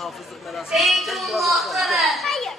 hafızlık merasimi. Beytullah'ta ben Hayır.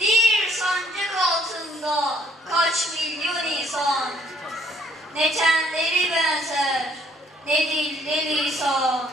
bir sancak altında kaç milyon insan? Ne tenleri benzer ne dilleri lisan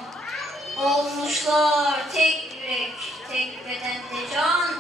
olmuşlar tek yürek tek bedende can.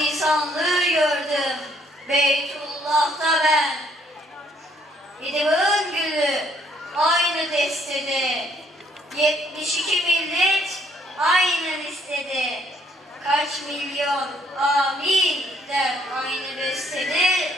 İnsanlığı gördüm Beytullah'ta ben. İdibın gülü aynı destede 72 millet listede Kaç milyon? Amin. Der. Aynı bestede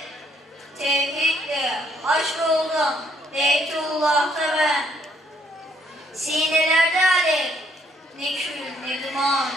Tevhidle aşk oldum Beytullah'ta ben. Sinelerde alev ne kül ne duman.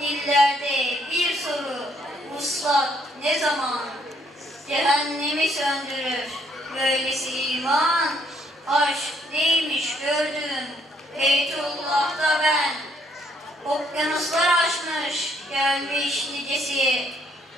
Dillerde bir soru. Vuslat ne zaman? Cehennemi söndürür. Böylesi iman. Aşk neymiş gördüm Beytullah'ta ben Okyanuslar aşmış. Gelmiş nicesi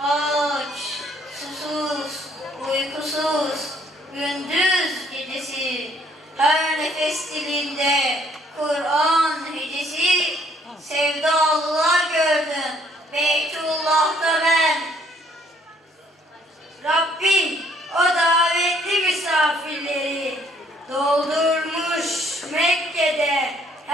Aç, susuz, uykusuz, gündüz gecesi. Her nefes dilinde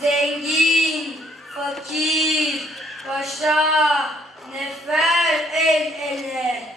Zengin, fakir, paşa, nefer el ele.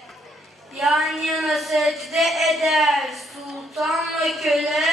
Yan yana secde eder sultanla köle.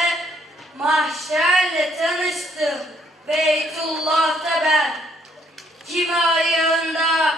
Mahşerle tanıştım Beytullah'ta ben. Kimi ayağında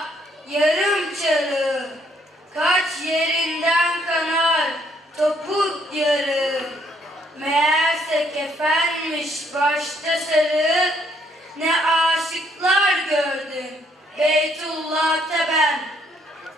yarım çarı,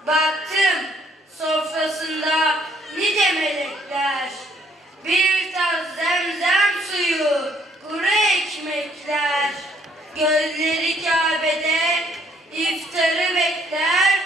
Baktım sofrasında nice melekler, bir tas zemzem suyu, kuru ekmekler, gözleri Kabe'de iftarı bekler,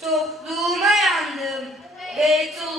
topluğuma yandım Beytullah'ta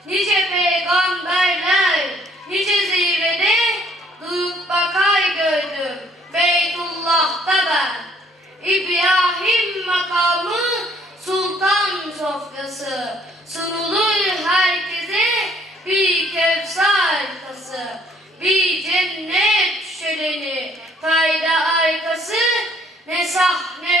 Amén.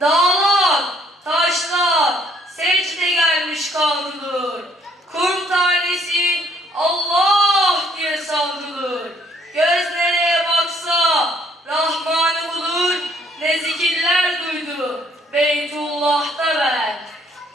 Dağlar, taşlar, secde gelmiş kavrulur. Kum tanesi Allah diye savrulur. Göz nereye baksa Rahman'ı bulur. Ne zikirler duydu Beytullah'ta ben.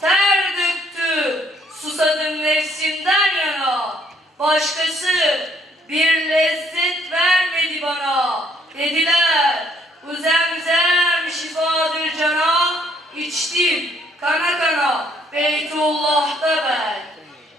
Ter döktü, susadım nefsimden yana. Başkası bir lezzet vermedi bana. Dediler, bu zemzem şifadır cana. İçtim kana kana Beytullah'ta ben.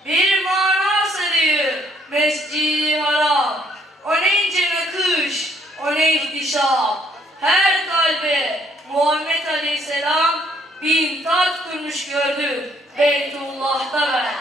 Bir mana sarıyor Mescid-i Haram. O ne ince nakış, o ne ihtişam. Her kalbe Muhammed Aleyhisselam bin tat kurmuş gördüm Beytullah'ta ben.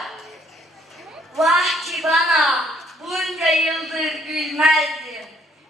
Vah ki bana bunca yıldır gülmezdim.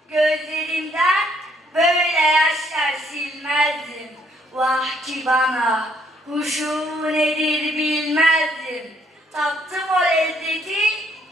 Gözlerimden böyle yaşlar silmezdim. Vah ki bana huşu nedir bilmezdim. Tattım o lezzeti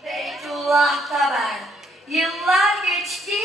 Beytullah'ta ben. Yıllar geçti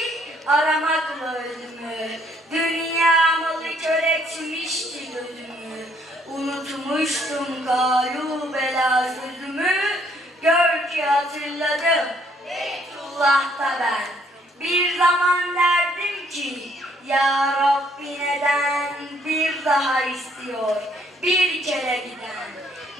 aramakla ölümü. Dünya malı kör etmişti gözümü. Unutmuştum galu bela sözümü. Gör ki hatırladım Beytullah'ta ben. Bir zaman derdim ki Ya Rabbi neden bir daha istiyor bir kere giden.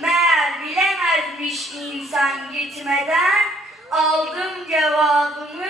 Meğer bilemezmiş insan gitmeden aldım cevabımı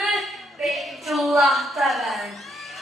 Beytullah'ta ben.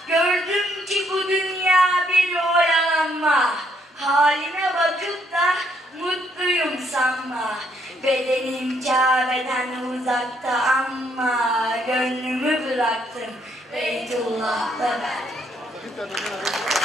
Gördüm ki bu dünya bir oyalanma. Halime bakıp da mutluyum sanma. Bedenim Kabe'den uzakta ama gönlümü bıraktım Beytullah'ta ben.